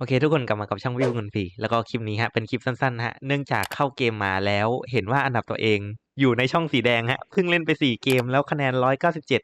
โอเค ทุกคนกลับมากับช่องวิวเงินฟรีแล้วก็คลิปนี้ฮะเป็นคลิปสั้นๆฮะเนื่องจากเข้าเกมมาแล้วเห็นว่าอันดับตัวเองอยู่ในช่องสีแดงฮะเพิ่งเล่นไปสี่เกมแล้วคะแนนร้อยเก้าสิบเจ็ด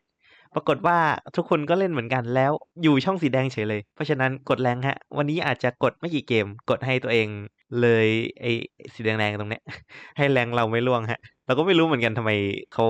ปรากฏว่าทุกคนก็เล่นเหมือนกันแล้วอยู่ช่องสีแดงเฉยเลย เพราะฉะนั้นกดแรงฮะ วันนี้อาจจะกดไม่กี่เกม กดให้ตัวเองเลยไอ้สีแดงๆตรงเนี้ยให้แรงเราไม่ล่วงฮะ เราก็ไม่รู้เหมือนกันทำไมเขา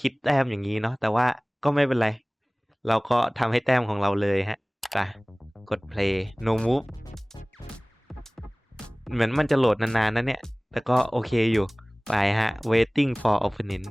คิดแต้มอย่างนี้เนาะแต่ว่าก็ไม่เป็นไร เราก็ทำให้แต้มของเราเลยฮะไป กด play no move เหมือนมันจะโหลดนานๆนะเนี่ย แต่ก็โอเคอยู่ ไปฮะ waiting for opponent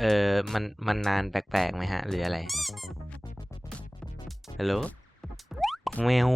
เออมัน มันนานแปลกๆไหมฮะ หรืออะไร ฮัลโหลแวว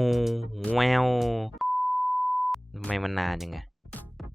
แววทำไมมันนานยังไง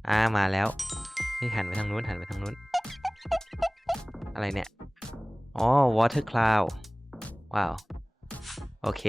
อ่า มาแล้ว นี่หันไปทางนู้น หันไปทางนู้น อะไรเนี่ย อ๋อ water cloud ว้าว โอเค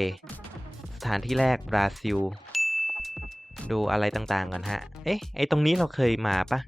สถานที่แรกบราซิล ดูอะไรต่างๆก่อนฮะ เอ๊ะ ไอตรงนี้เราเคยมาปะ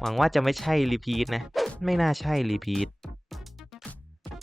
หวังว่าจะไม่ใช่รีพีทนะ ไม่น่าใช่รีพีท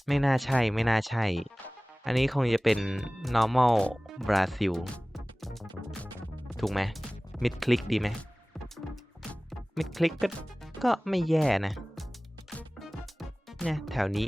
ไม่น่าใช่ ไม่น่าใช่ อันนี้คงจะเป็น normal บราซิล ถูกไหม mid click ดีไหม mid click ก็ ก็ไม่แย่นะ เนี่ยแถวนี้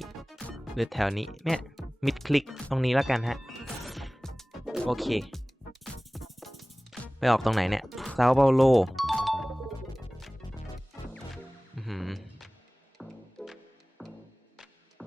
หรือแถวนี้เนี่ยมิดคลิกตรงนี้แล้วกันฮะ โอเค ไปออกตรงไหนเนี่ยเซาเ a าโล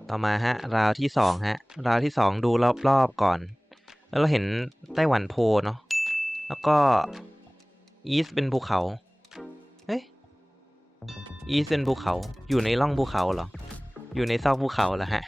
ต่อมาฮะ ราวที่สองฮะ ราวที่สองดูรอบๆก่อน แล้วเราเห็นไต้หวันโพเนาะแล้วก็อีสเป็นภูเขา เฮ้ยอีสเป็นภูเขาอยู่ในร่องภูเขาเหรอ อยู่ในซอกภูเขาเหรอฮะ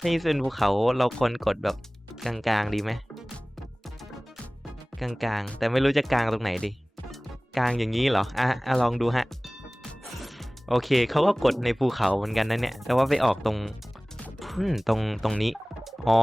ให้เป็นภูเขาเราควรกดแบบกลางๆดีไหมกลางๆ แต่ไม่รู้จะกลางตรงไหนดี กลางอย่างนี้เหรอ อะอะลองดูฮะ โอเคเขาก็กดในภูเขาเหมือนกันนะเนี่ย แต่ว่าไปออกตรง อืม ตรง ตรงนี้ อ๋อ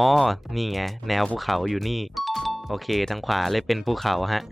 นี่ไง แนวภูเขาอยู่นี่ โอเค ทางขวาเลยเป็นภูเขาฮะ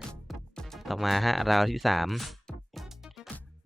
ต่อมาฮะ ราวที่สาม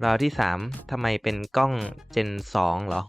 ราวที่สามทำไมเป็นกล้องเจนสองเหรอ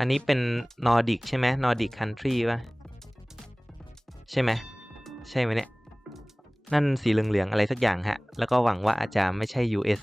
อันนี้เป็นนอร์ดิกใช่ไหมนอร์ดิกคันทรีป่ะ ใช่ไหมใช่ไหมเนี่ย นั่นสีเหลืองๆอะไรสักอย่างฮะ แล้วก็หวังว่าอาจจะไม่ใช่ US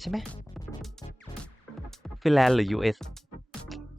ใช่ไหมฟินแลนด์หรือ US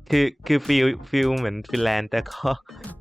คือคือฟิลฟิลเหมือนฟินแลนด์แต่ก็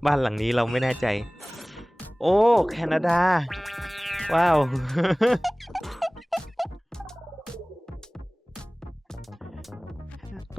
บ้านหลังนี้เราไม่แน่ใจ โอ้ แคนาดา ว้าว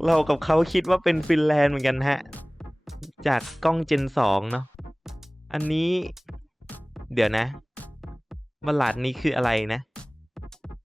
เรากับเขาคิดว่าเป็นฟินแลนด์เหมือนกันฮะ จากกล้องเจนสองเนาะอันนี้ เดี๋ยวนะบอลลาดนี้คืออะไรนะ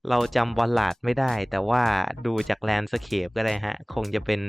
เราจำบอลลาดไม่ได้ แต่ว่าดูจากแลนด์สเคปก็ได้ฮะ คงจะเป็น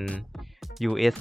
US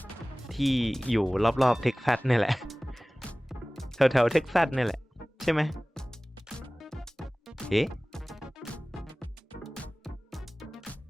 ที่อยู่รอบๆเท็กซัสนี่แหละ แถวๆเท็กซัสนี่แหละ ใช่ไหมเอ๊ะ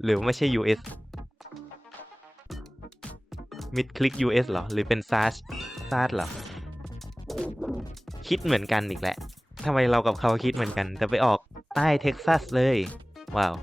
หรือไม่ใช่ US มิดคลิก US เหรอ หรือเป็นซาร์ชซาร์เหรอ คิดเหมือนกันอีกแหละทำไมเรากับเขาคิดเหมือนกัน แต่ไปออกใต้เท็กซัสเลย ว้าว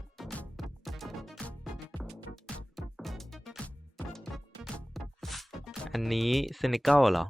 อันนี้เซเนกัลเหรอ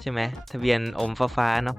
ใช่ไหมทะเบียนอมฟ้าๆเนาะ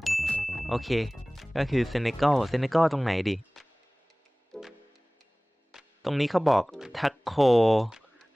โอเค ก็คือเซเนกัลเซเนกัลตรงไหนดิ ตรงนี้เขาบอก ทักโค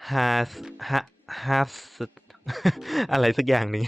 ฮาสฮา ฮาสอะไรสักอย่างหนึ่ง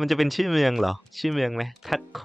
มันจะเป็นชื่อเมืองเหรอ ชื่อเมืองไหมทักโค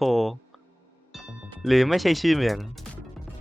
หรือไม่ใช่ชื่อเมือง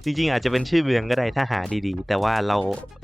จริงๆ อาจจะเป็นชื่อเมืองก็ได้ถ้าหาดีๆ แต่ว่าเรา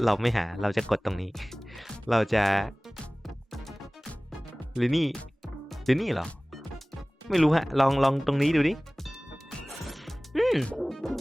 เราไม่หาเราจะกดตรงนี้ เราจะ หรือนี่ หรือนี่เหรอ ไม่รู้ฮะ ลองลองตรงนี้ดูดิ อืม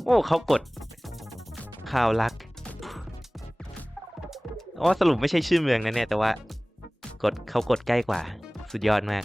โอ้เขากดข่าวรัก อ๋อสรุปไม่ใช่ชื่อเมืองนะเนี่ยแต่ว่า กดเขากดใกล้กว่า สุดยอดมาก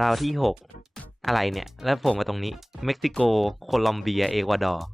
ราวที่ 6 อะไรเนี่ย แล้วผมมาตรงนี้ เม็กซิโก โคลอมเบีย เอกวาดอร์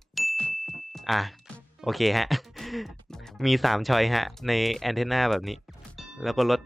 อะ โอเคฮะ มีสามชอยฮะ ในแอนเทนาแบบนี้ แล้วก็ลด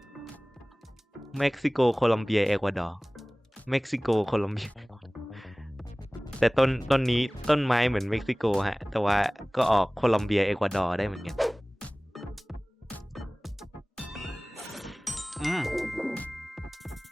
เม็กซิโก โคลอมเบีย เอกวาดอร์ เม็กซิโก โคลอมเบีย แต่ต้นต้นนี้ต้นไม้เหมือนเม็กซิโกฮะ แต่ว่าก็ออกโคลอมเบีย เอกวาดอร์ได้เหมือนกัน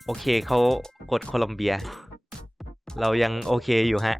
โอเคเขากดโคลอมเบีย เรายังโอเคอยู่ฮะ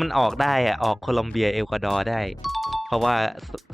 มันออกได้อะออกโคลอมเบียเอลกวาดอร์ได้ เพราะว่า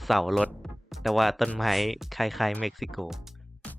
เสสารถ แต่ว่าต้นไม้คล้ายๆเม็กซิโก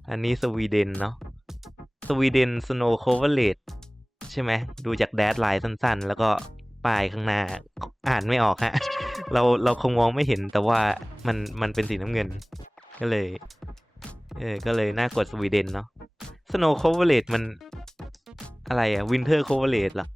อันนี้สวีเดนเนาะสวีเดนสโนว์โคเวเลตใช่ไหม ดูจากแดดไลน์สั้นๆ แล้วก็ป้ายข้างหน้าอ่านไม่ออกฮะ เราเราคงมองไม่เห็นแต่ว่ามันมันเป็นสีน้ำเงิน ก็เลย เออ ก็เลยน่ากดสวีเดนเนาะ โนว์โคเวเลตมันอะไรอะวินเทอร์โคเวเลตหรอ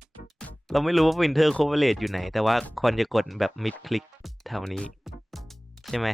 เราไม่รู้ว่าวินเทอร์โคเวเลตอยู่ไหน แต่ว่าควรจะกดแบบมิดคลิกแถวนี้ ใช่ไหม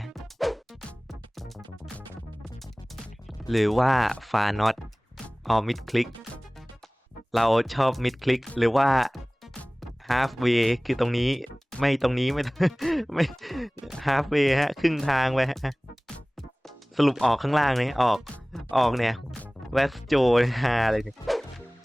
หรือว่าฟานอตออมิดคลิกเราชอบมิดคลิกหรือว่า half way คือตรงนี้ไม่ตรงนี้ไม่ไม่ half way ฮะ ครึ่งทางไปฮะสรุปออกข้างล่างเนี่ยออกออกเนี่ย เวสโจฮาอะไรเนี่ย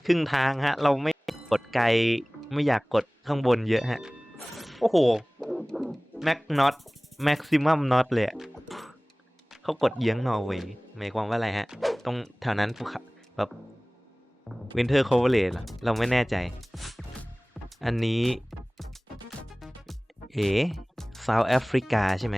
ครึ่งทางฮะ เราไม่กดไกลไม่อยากกดข้างบนเยอะฮะ โอ้โหแม็กน็อตแม็กซิมัมน็อตเลยเขากดเยื้องนอร์เวย์หมายความว่าอะไรฮะ ตรงแถวนั้นภูเขาแบบวินเทอร์โคเวเลตเราไม่แน่ใจ อันนี้ เอ๋ซาท์แอฟริกาใช่ไหม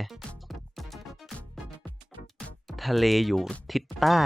ทะเลอยู่ทิศใต้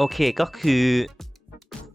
โอเคก็คือ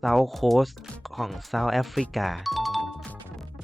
South Coast ของ South Africa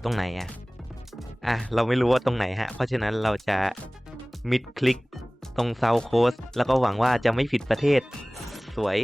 ตรงไหนอะอะ เราไม่รู้ว่าตรงไหนฮะ เพราะฉะนั้นเราจะมิดคลิกตรง South Coast แล้วก็หวังว่าจะไม่ผิดประเทศสวย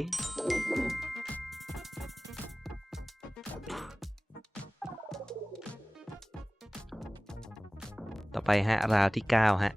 ต่อไปฮะ ราวที่ 9 ฮะ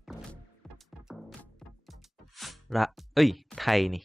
ระ เอ้ย ไทยนี่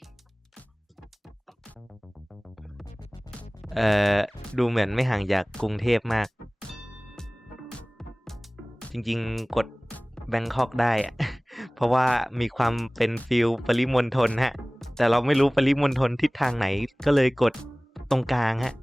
เอ่อดูเหมือนไม่ห่างจากกรุงเทพมาก จริงๆกดแบงคอกได้อะเพราะว่ามีความเป็นฟิลปริมณฑลฮะ แต่เราไม่รู้ปริมณฑลทิศทางไหนก็เลยกดตรงกลางฮะ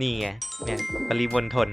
นี่ไงเนี่ยปริมณฑล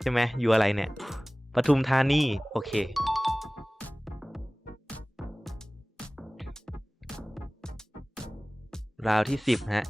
ใช่ไหมอยู่อะไรเนี่ยปทุมธานีโอเค ราวที่สิบฮะ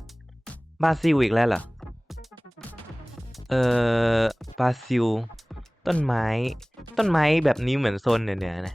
บราซิลอีกแล้วเหรอ เอ่อบราซิล ต้นไม้ ต้นไม้แบบนี้เหมือนโซนเหนือๆนะ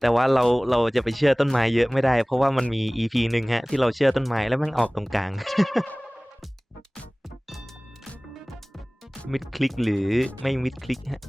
แต่ว่าเราเราจะไปเชื่อต้นไม้เยอะไม่ได้ เพราะว่ามันมี EP หนึ่งฮะ ที่เราเชื่อต้นไม้แล้วม่งออกตรงกลาง มิดคลิกหรือไม่มิดคลิกฮะ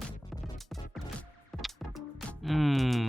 อืม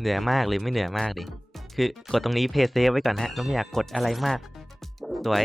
เหนื่อยมากเลยไม่เหนื่อยมากดิคือกดตรงนี้เพย์เซฟไว้ก่อนฮะเราไม่อยากกดอะไรมาก สวย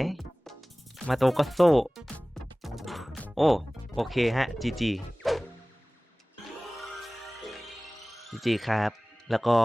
มาโตก็โซโอ้โอเคฮะ GG GG ครับ แล้วก็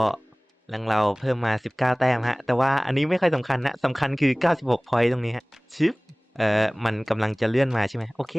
ลังเราเพิ่มมา 19 แต้มฮะ แต่ว่าอันนี้ไม่ค่อยสำคัญนะสำคัญคือ 96 พอยต์ตรงนี้ฮะชิปเอ่อมันกำลังจะเลื่อนมาใช่ไหมโอเค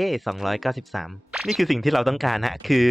293 นี่คือสิ่งที่เราต้องการฮะ คือ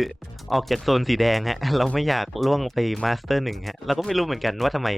ออกจากโซนสีแดงฮะ เราไม่อยากล่วงไปมาสเตอร์หนึ่งฮะ เราก็ไม่รู้เหมือนกันว่าทำไม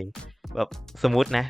แบบสมมตินะ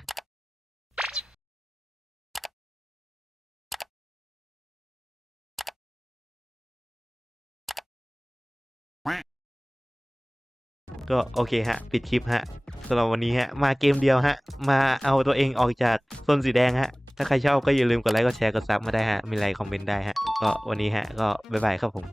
ก็โอเคฮะ ปิดคลิปฮะสำหรับวันนี้ฮะ มาเกมเดียวฮะ มาเอาตัวเองออกจากโซนสีแดงฮะ ถ้าใครชอบก็อย่าลืมกดไลค์กดแชร์กดซับมาได้ฮะ มีอะไรคอมเมนต์ได้ฮะ ก็วันนี้ฮะ ก็บ๊ายบายครับผม